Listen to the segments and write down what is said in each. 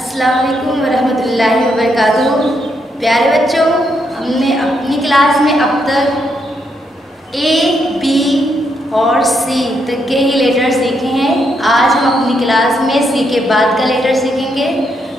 वरहमतुल्लाहि वबरकातुहू। प्यारे बच्चों, हमने अपनी क्लास में अब तक ए बी और सी तक के ही लेटर सीखे हैं। आज हम अपनी क्लास में सी के बाद का लेटर सीखेंगे।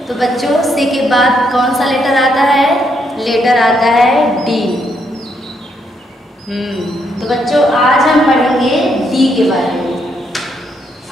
तो बच्चों सी के बाद कौन सा लेटर आता है? लेटर आता है डी हम्म तो बच्चों, आज हम पढ़ेंगे डी के बारे में।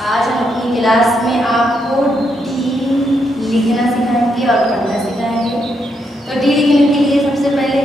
आज हम अपनी क्लास में आपको डी लिखना सिखाएँगे और पढ़ना सिखाएँगे। तो डी लिखने के लिए सबसे पहले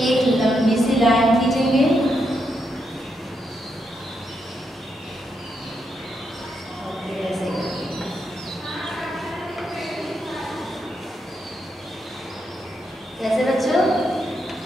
एक लंबी सी लाइन खींचेंगे। कैसे बच्चों?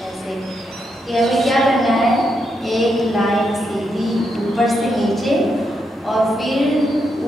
ऐसे। कि हमें क्या करना है? एक लाइन सीधी ऊपर से नीचे और फिर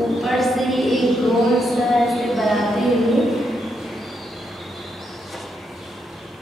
ऊपर से एक गोल सा ऐसे बनाते हुए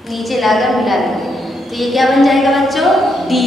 नीचे लाकर मिला देंगे। तो ये क्या बन जाएगा बच्चों? डी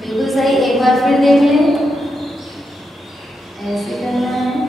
बिल्कुल सही, एक बार फिर देख लें। ऐसे करना है।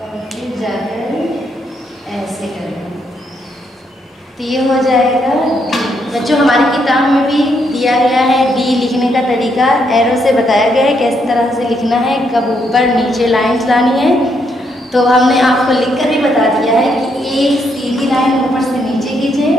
और फिर जाकर ऐसे करना। तो ये हो जाएगा बच्चों, हमारी किताब में भी दिया गया है डी लिखने का तरीका। एरो से बताया गया है किस तरह से लिखना है, कब ऊपर नीचे लाइंस लानी है। तो हमने आपको लिखकर भी बता दिया है कि एक सीधी लाइन ऊपर से नीचे खींचे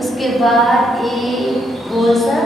उसके बाद एक गोल सा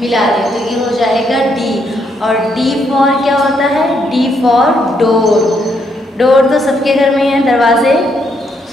मिला दें तो ये हो जाएगा डी और डी फॉर क्या होता है? डी फॉर डोर डोर तो सबके घर में है दरवाजे।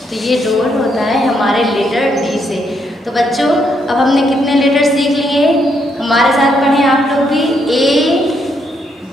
तो ये डोर होता है से तो बच्चों, अब हमने कितने लेटर सीख लिए? हमारे साथ पढ़े आप लोग भी। ए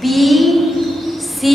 बी सी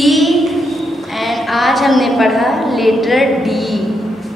एंड आज हमने पढ़ा लेटर डी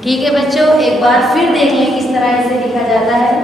ठीक है बच्चों? एक बार फिर देख लें किस तरह इसे लिखा जाता है।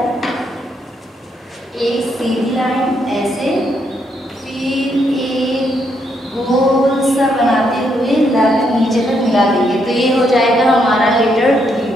एक सीधी लाइन ऐसे। फिर एक गोल सा बनाते हुए लाकर नीचे तक मिला देंगे। तो ये हो जाएगा हमारा लेटर डी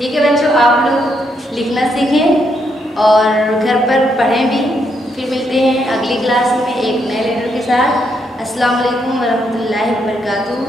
ठीक है बच्चों, आप लोग लिखना सीखें और घर पर पढ़ें भी। फिर मिलते हैं अगली क्लास में एक नए लेटर के साथ। अस्सलाम वालेकुम वरहमतुल्लाहि वबरकातुहू।